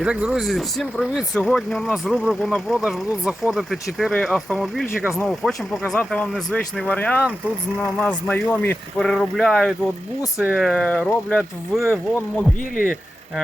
І так, друзі, всім привіт! Сьогодні у нас в рубрику на продаж будуть заходити 4 автомобільчика. Знову хочемо показати вам незвичний варіант. Тут на нас знайомі переробляють от буси, роблять в вонмобілі. мобілі.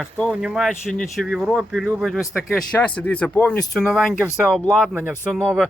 Хто в Німеччині чи в Європі любить ось таке щастя, дивіться, повністю новеньке все обладнання, все нове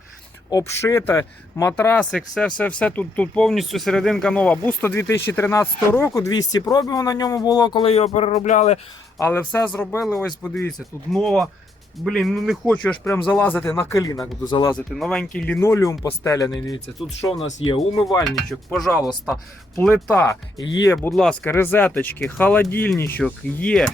обшите, матрасик, все, все, все тут, тут повністю серединка нова. Бусто 2013 року, 200 пробігу на ньому було, коли його переробляли. Але все зробили, ось подивіться, тут нова. Блін, ну не хочу аж прям залазити на колінах буду залазити. Новенький лінолеум постеляний. Дивіться, тут що в нас є? Умивальничок, пожалуйста, плита є, будь ласка, розеточки, холодильничок є,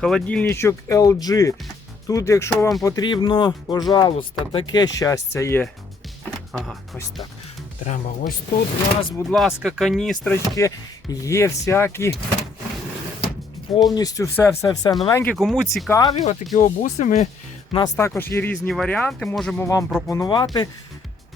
холодильничок LG. Тут, якщо вам потрібно, пожалуйста, таке щастя є. Ага, ось так. Треба ось тут у нас, будь ласка, каністрочки, є всякі. Повністю все-все-все новеньке. Кому цікаві, отакі обуси. У нас також є різні варіанти, можемо вам пропонувати.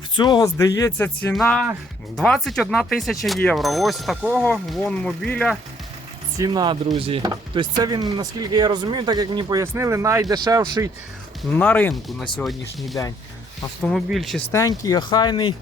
В цього здається ціна 21 тисяча євро. Ось такого вон мобіля. Ціна, друзі. Тобто це він, наскільки я розумію, так як мені пояснили, найдешевший на ринку на сьогоднішній день. Автомобіль чистенький, охайний.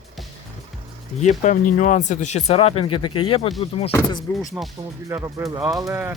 Є певні нюанси, то ще царапінки таке є, тому що це з бушного автомобіля робили. Але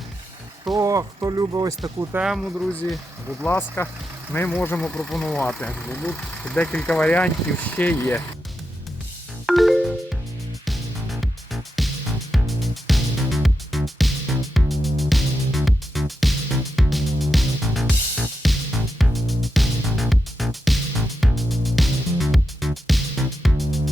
хто, хто любить ось таку тему, друзі, будь ласка, ми можемо пропонувати. Бо декілька варіантів ще є.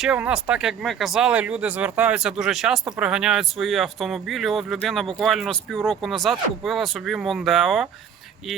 Ще у нас, так як ми казали, люди звертаються дуже часто, приганяють свої автомобілі. От людина буквально з півроку назад купила собі Мондео і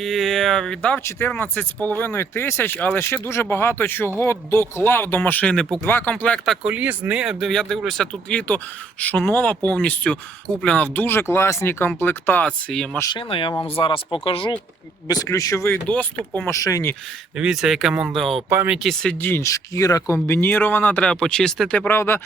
віддав 14,5 тисяч, але ще дуже багато чого доклав до машини. Два комплекта коліс. Не я дивлюся тут літо, що нова повністю куплена в дуже класній комплектації. Машина я вам зараз покажу. Безключовий доступ по машині. Дивіться, яке Мондео. Пам'яті сидінь, шкіра комбінірована. Треба почистити, правда,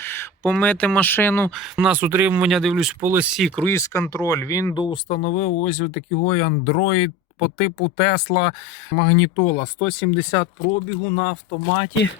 помити машину. У нас утримування, дивлюсь, полосі, круїз контроль. Він доустановив ось такий Android по типу Tesla магнітола. 170 пробігу на автоматі.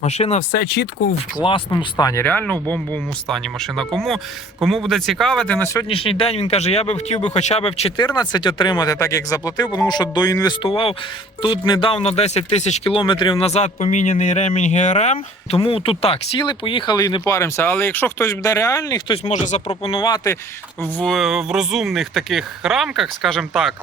Машина все чітко в класному стані. Реально в бомбовому стані. Машина. Кому, кому буде цікавити, на сьогоднішній день він каже: я би хотів би хоча б в 14 отримати, так як заплатив, тому що доінвестував. Тут недавно 10 тисяч кілометрів назад поміняний ремінь ГРМ. Тому тут так, сіли, поїхали і не паримося. Але якщо хтось буде реальний, хтось може запропонувати в, в розумних таких рамках, скажімо так,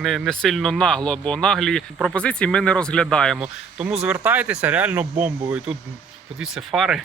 не, не сильно нагло, бо наглі пропозиції ми не розглядаємо. Тому звертайтеся, реально бомбовий. Тут подивіться фари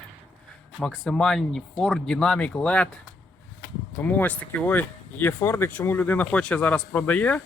максимальні Ford Dynamic LED. Тому ось такий ой є Фордик. Чому людина хоче зараз продає?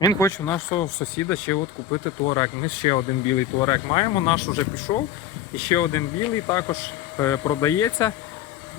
Він хоче у нашого сусіда ще от купити туарек. Ми ще один білий туарек маємо, наш уже пішов. І ще один білий також е, продається.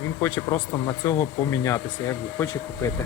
Він хоче просто на цього помінятися, якби хоче купити.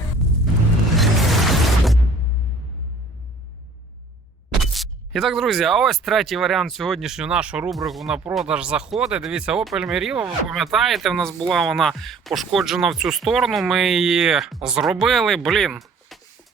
І так, друзі, а ось третій варіант сьогоднішню нашу рубрику на продаж заходить. Дивіться, Opel Meriva, ви пам'ятаєте, в нас була вона пошкоджена в цю сторону. Ми її зробили. Блін.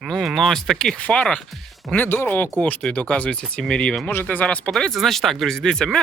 Ну, на ось таких фарах вони дорого коштують, доказуються ці міріви. Можете зараз подивитися. Значить так, друзі, дивіться, ми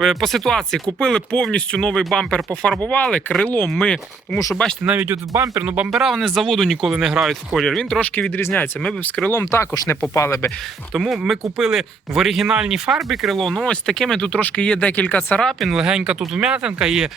е, по ситуації купили повністю новий бампер, пофарбували. Крилом ми, тому що бачите, навіть от бампер, ну бампера вони з заводу ніколи не грають в колір. Він трошки відрізняється. Ми б з крилом також не попали би. Тому ми купили в оригінальній фарбі крило. Ну ось такими тут трошки є декілька царапін, легенька тут вм'ятинка є.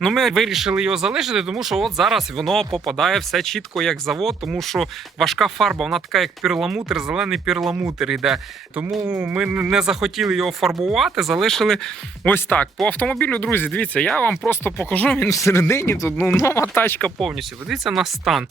Ну, ми вирішили його залишити, тому що от зараз воно попадає все чітко як завод, тому що важка фарба, вона така, як перламутр, зелений перламутр йде. Тому ми не захотіли його фарбувати, залишили ось так. По автомобілю, друзі, дивіться, я вам просто покажу. Він всередині тут ну, нова тачка повністю. Подивіться на стан.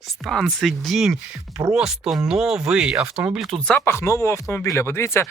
Стан сидінь просто новий. Автомобіль тут запах нового автомобіля. Подивіться,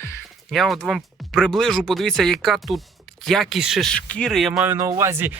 я от вам приближу, подивіться, яка тут якість шкіри. Я маю на увазі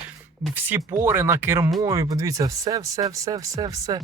всі пори на кермові. Подивіться, все, все, все, все, все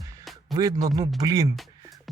видно. Ну, блін.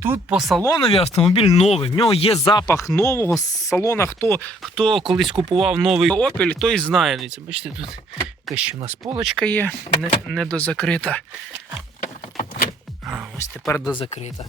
Тут по салонові автомобіль новий. В нього є запах нового салона. Хто, хто колись купував новий Opel, той знає. Бачите, тут якась ще у нас полочка є, не, не. А, ось тепер дозакрита.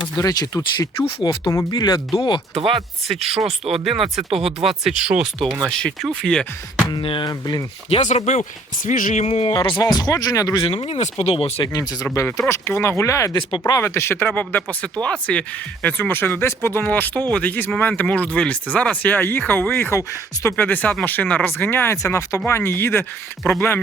Нас, до речі, тут ще тюф у автомобіля до 26, 11 26 у нас ще тюф є. Е, Блін, я зробив свіжий йому розвал сходження, друзі. Ну мені не сподобався, як німці зробили. Трошки вона гуляє, десь поправити. Ще треба буде по ситуації е, цю машину, десь подоналаштовувати, якісь моменти можуть вилізти. Зараз я їхав, виїхав, 150 машина розганяється на автобані, їде, проблем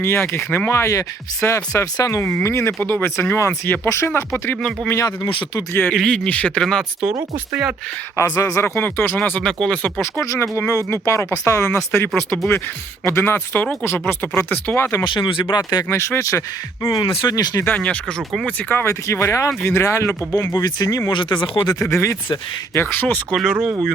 ніяких немає. Все, все, все. Ну мені не подобається нюанс. Є по шинах потрібно поміняти, тому що тут є рідні ще 13-го року стоять. А за, за рахунок того, що у нас одне колесо пошкоджене було, ми одну пару поставили на старі, просто були 11-го року, щоб просто протестувати, машину зібрати якнайшвидше. Ну на сьогоднішній день я ж кажу, кому цікавий такий варіант, він реально по бомбовій ціні. Можете заходити, дивитися. Якщо з кольоровою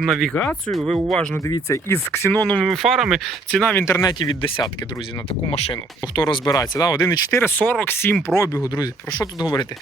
навігацією, ви уважно дивіться, із ксеноновими фарами ціна в інтернеті від десятки, друзі, на таку машину. Хто розбирається, да? 1,4, 47 пробігу, друзі. Про що тут говорити?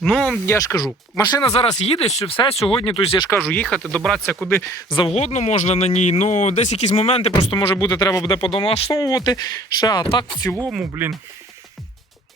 Ну, я ж кажу, машина зараз їде, сю- все сьогодні. Тобто я ж кажу, їхати, добратися куди завгодно можна на ній. Ну, десь якісь моменти просто може бути, треба буде подоналаштовувати. Ще а так в цілому, блін.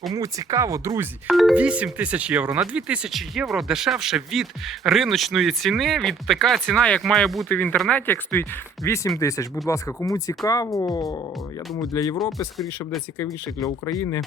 Кому цікаво, друзі, 8 тисяч євро. На 2 тисячі євро дешевше від риночної ціни, від така ціна, як має бути в інтернеті, як стоїть 8 тисяч. Будь ласка, кому цікаво, я думаю, для Європи скоріше буде цікавіше, для України.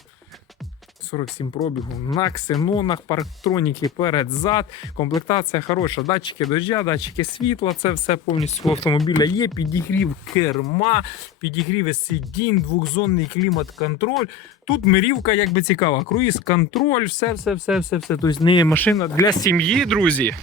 47 пробігу на ксенонах, парктроніки перед зад. Комплектація хороша. Датчики дождя, датчики світла. Це все повністю у автомобіля є. Підігрів керма, підігріви сидінь, двохзонний клімат-контроль. Тут мирівка якби цікава. Круїз контроль, все, все, все, все, все. Тобто не машина для сім'ї, друзі.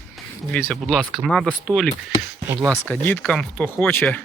Дивіться, будь ласка, надо столик. Будь ласка, діткам, хто хоче.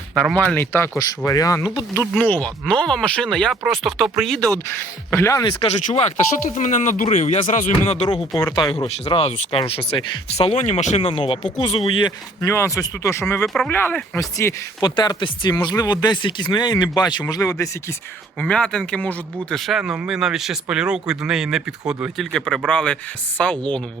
Нормальний також варіант. Ну, тут нова. Нова машина. Я просто хто приїде, от гляне і скаже, чувак, та що ти мене надурив? Я зразу йому на дорогу повертаю гроші. Зразу скажу, що цей в салоні машина нова. По кузову є нюанс ось тут, що ми виправляли. Ось ці потертості, можливо, десь якісь, ну я її не бачу, можливо, десь якісь ум'ятинки можуть бути. Ще ну ми навіть ще з поліровкою до неї не підходили, тільки прибрали салон в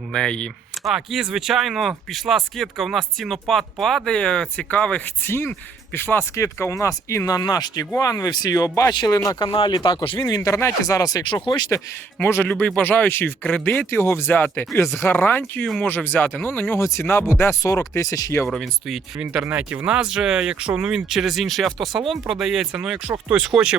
неї. Так, і звичайно, пішла скидка. У нас цінопад падає, цікавих цін. Пішла скидка у нас і на наш Тігуан. Ви всі його бачили на каналі. Також він в інтернеті зараз, якщо хочете, може будь-який бажаючий в кредит його взяти. З гарантією може взяти. Ну на нього ціна буде 40 тисяч євро. Він стоїть в інтернеті. В нас же, якщо ну він через інший автосалон продається. Ну, якщо хтось хоче,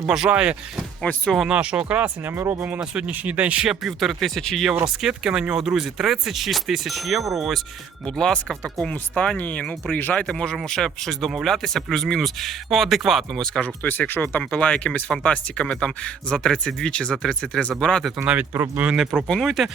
бажає ось цього нашого красення, ми робимо на сьогоднішній день ще півтори тисячі євро скидки на нього, друзі. 36 тисяч євро. Ось, будь ласка, в такому стані. Ну, приїжджайте, можемо ще щось домовлятися, плюс-мінус. Ну, адекватному скажу. Хтось, якщо там пила якимись фантастиками там за 32 чи за 33 забирати, то навіть не пропонуйте.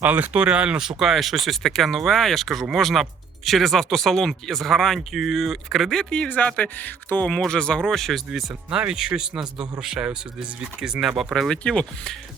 Але хто реально шукає щось ось таке нове, я ж кажу, можна. Через автосалон з гарантією в кредит її взяти. Хто може за гроші, ось дивіться, навіть щось у нас до грошей, ось десь звідки з неба прилетіло.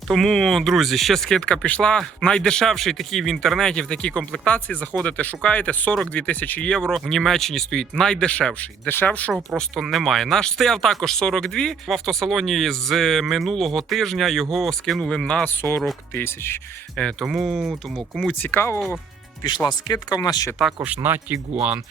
Тому, друзі, ще скидка пішла. Найдешевший такий в інтернеті в такій комплектації. Заходите, шукаєте 42 тисячі євро. В Німеччині стоїть найдешевший. Дешевшого просто немає. Наш стояв також 42. В автосалоні з минулого тижня його скинули на 40 тисяч. Е, Тому, тому кому цікаво, пішла скидка в нас ще також на Тігуан.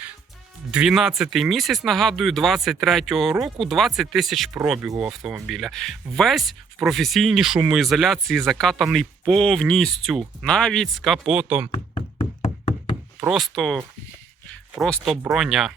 12-й місяць, нагадую, 23-го року 20 тисяч пробігу автомобіля. Весь в професійній шумоізоляції закатаний повністю, навіть з капотом. Просто, просто броня.